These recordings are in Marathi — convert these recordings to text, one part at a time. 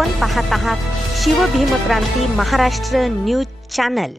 आपण पाहत आहात शिवभीमक्रांती महाराष्ट्र न्यूज चॅनल.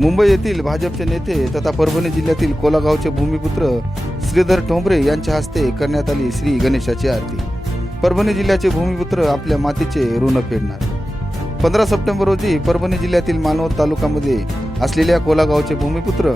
मुंबई येथील भाजपचे नेते तथा परभणी जिल्ह्यातील कोलागावचे भूमिपुत्र श्रीधर ठोंबरे यांच्या हस्ते करण्यात आली श्री गणेशाची आरती. परभणी जिल्ह्याचे भूमिपुत्र आपल्या मातीचे ऋण फेडणार. पंधरा सप्टेंबर रोजी परभणी जिल्ह्यातील मानवत तालुक्यामध्ये असलेल्या कोलागावचे भूमिपुत्र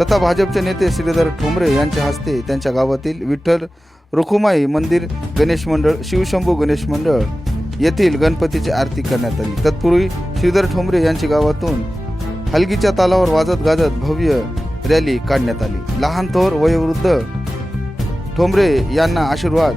तथा भाजपचे नेते श्रीधर ठोंबरे यांच्या हस्ते त्यांच्या गावातील विठ्ठल रुखुमाई मंदिर गणेश मंडळ शिवशंभू गणेश मंडळ येथील गणपतीची आरती करण्यात आली. तत्पूर्वी श्रीधर ठोंबरे यांच्या गावातून हलगीच्या तालावर वाजत गाजत भव्य रॅली काढण्यात आली. लहान थोर वयोवृद्ध ठोंबरे यांना आशीर्वाद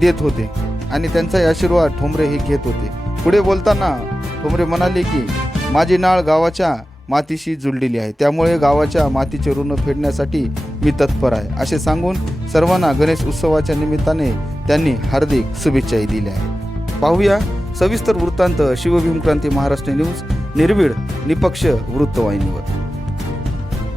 देत होते आणि त्यांचाही आशीर्वाद ठोंबरे हे घेत होते. पुढे बोलताना ठोंबरे म्हणाले की माझी नाळ गावाच्या मातीशी जुळलेली आहे. त्यामुळे गावाच्या मातीचे ऋण फेडण्यासाठी मी तत्पर आहे असे सांगून सर्वांना गणेश उत्सवाच्या निमित्ताने त्यांनी हार्दिक शुभेच्छाही दिल्या आहेत. पाहूया सविस्तर वृत्तांत शिवभीमक्रांती महाराष्ट्र न्यूज निर्भीड निपक्ष वृत्तवाहिनीवर.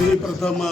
मी प्रथम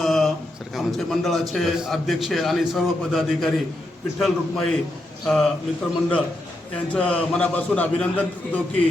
आमचे मंडळाचे अध्यक्ष आणि सर्व पदाधिकारी विठ्ठल रुक्माई मित्रमंडळ यांचं मनापासून अभिनंदन करतो की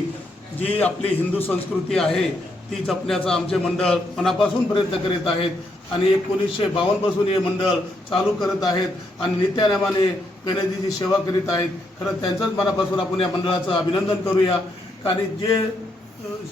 जी आपली हिंदू संस्कृती आहे ती जपण्याचा आमचे मंडळ मनापासून प्रयत्न करीत आहेत आणि एकोणीसशे बावन्नपासून हे मंडळ चालू करत आहेत आणि नित्यानेमाने गणेशजीची सेवा करीत आहेत. खरं त्यांचंच मनापासून आपण या मंडळाचं अभिनंदन करूया. कारण जे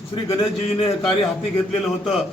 श्री गणेशजीने कार्य हाती घेतलेलं होतं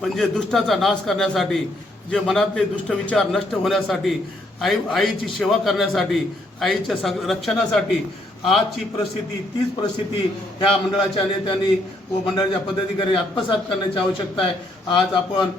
म्हणजे दुष्टाचा नाश करण्यासाठी जे मनातले दुष्ट विचार नष्ट होण्यासाठी आई आईची सेवा करण्यासाठी आईच्या सग रक्षणासाठी आजची परिस्थिती तीच परिस्थिती ह्या मंडळाच्या नेत्यांनी व मंडळाच्या पदाधिकारी आत्मसात करण्याची आवश्यकता आहे. आज आपण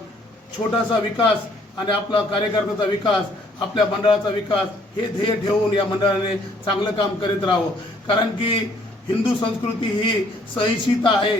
छोटासा विकास आणि आपला कार्यकर्त्याचा विकास आपल्या मंडळाचा विकास हे ध्येय ठेवून या मंडळाने चांगलं काम करीत राहावं. कारण की हिंदू संस्कृती ही सहिष्णुता आहे.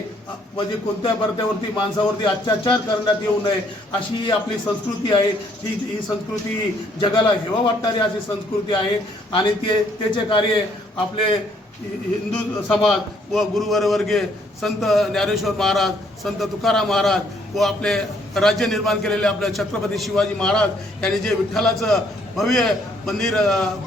म्हणजे कोणत्या परत्यावरती माणसावरती अत्याचार करण्यात येऊ नये अशी ही आपली संस्कृती आहे. ही ही संस्कृती जगाला हेवा वाटणारी अशी संस्कृती आहे. आणि ते त्याचे कार्य आपले हि- हिंदू समाज व गुरुवरवर्गीय संत ज्ञानेश्वर महाराज संत तुकाराम महाराज व आपले राज्य निर्माण केलेले आपले छत्रपती शिवाजी महाराज यांनी जे विठ्ठलाचं भव्य मंदिर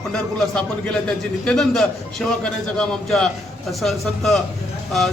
पंढरपूरला स्थापन केलं. त्यांची नित्यानंद सेवा करण्याचं काम आमच्या स संत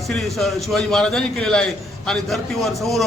श्री शिवाजी महाराजांनी केलेलं आहे. आणि धर्तीवर सौर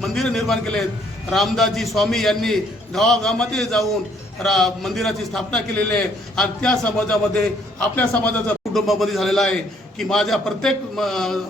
मंदिरं निर्माण केले आहेत रामदासजी स्वामी यांनी गावागावामध्ये जाऊन रा मंदिराची स्थापना केलेली आहे. आणि त्या समाजामध्ये आपल्या समाजाचा कुटुंबामध्ये झालेला आहे की माझ्या प्रत्येक म,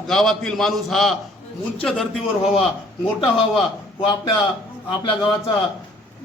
गावातील माणूस हा उंच धर्तीवर व्हावा मोठा व्हावा व आपल्या आपल्या गावाचा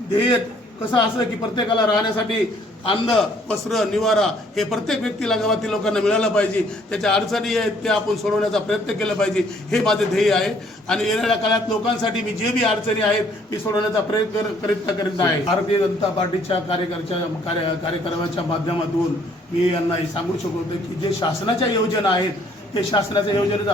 ध्येय कसं असं की प्रत्येकाला राहण्यासाठी अन्न वस्त्र निवारा हे प्रत्येक व्यक्तीला गावातील लोकांना मिळालं पाहिजे. त्याच्या अडचणी आहेत त्या आपण सोडवण्याचा प्रयत्न केला पाहिजे. हे माझे ध्येय आहे. आणि येणाऱ्या काळात लोकांसाठी मी जे बी अडचणी आहेत मी सोडवण्याचा प्रयत्न कर- प्रयत्न करीत आहे. भारतीय जनता पार्टीच्या कार्यकर्त्या कार्य कार्यक्रमाच्या माध्यमातून मी यांना हे सांगू शकतो की जे शासनाच्या योजना आहेत ते शासनाच्या योजनेचा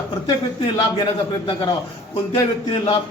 प्रत्येक व्यक्तीने लाभ घेण्याचा प्रयत्न करावा. कोणत्या व्यक्तीने लाभ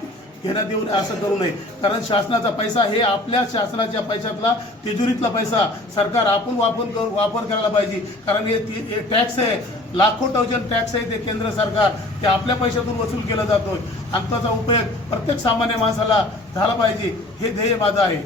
घेण्यात येऊ नये असं करू नये. कारण शासनाचा पैसा हे आपल्या शासनाच्या पैशातला तिजोरीतला पैसा. सरकार आपण वापर कर वापर करायला पाहिजे. कारण हे टॅक्स आहे. लाखो टवजन टॅक्स आहे ते केंद्र सरकार. ते आपल्या पैशातून वसूल केला जातो आणि त्याचा उपयोग प्रत्येक सामान्य माणसाला झाला पाहिजे. हे ध्येय माझं आहे.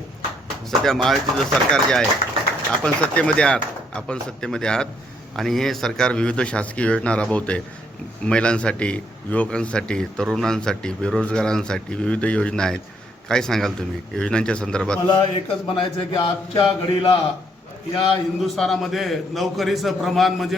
सध्या महायुतीचं सरकार जे आहे आपण सत्तेमध्ये आहात. आपण सत्तेमध्ये आहात. आणि हे सरकार विविध शासकीय योजना राबवते महिलांसाठी युवकांसाठी तरुणांसाठी बेरोजगारांसाठी विविध योजना आहेत. काय सांगाल तुम्ही? योजनांच्या संदर्भात? मला एकच म्हणायचं आहे की आजच्या घडीला या हिंदुस्थानामध्ये नोकरीचं प्रमाण म्हणजे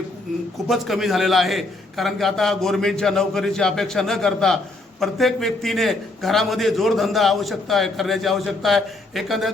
खूपच कमी झालेलं आहे. कारण की आता गोरमेंटच्या नोकरीची अपेक्षा न करता प्रत्येक व्यक्तीने घरामध्ये जोडधंदा आवश्यकता आहे करण्याची आवश्यकता आहे. एखाद्या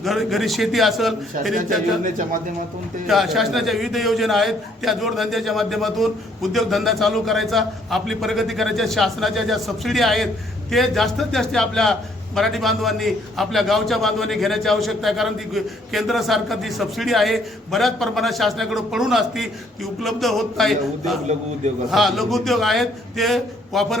घर घरी शेती असेल तरी त्याच्या माध्यमातून त्या शासनाच्या विविध योजना आहेत त्या जोडधंद्याच्या माध्यमातून उद्योगधंदा चालू करायचा आपली प्रगती करायच्या शासनाच्या ज्या सबसिडी आहेत ते जास्तीत जास्त आपल्या मराठी बांधवांनी आपल्या गावच्या बांधवांनी घेण्याची आवश्यकता आहे. कारण ती ग- केंद्र सरकार जी सबसिडी आहे बऱ्याच प्रमाणात शासनाकडे पडून असती ती उपलब्ध होत नाही. लघु उद्योग हा लघुउद्योग आहेत ते वापर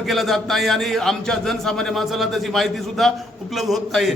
केला जात नाही आणि आमच्या जनसामान्य माणसाला त्याची माहिती सुद्धा उपलब्ध होत नाही.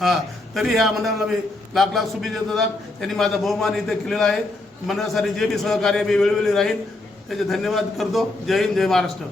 हा तरी ह्या मंडळाला मी लाख लाख शुभेच्छा देतात. त्यांनी माझा बहुमान इथे केलेला आहे. मंडळासाठी जे बी सहकार्य मी वेळोवेळी राहील त्याचे धन्यवाद करतो. जय हिंद जय महाराष्ट्र.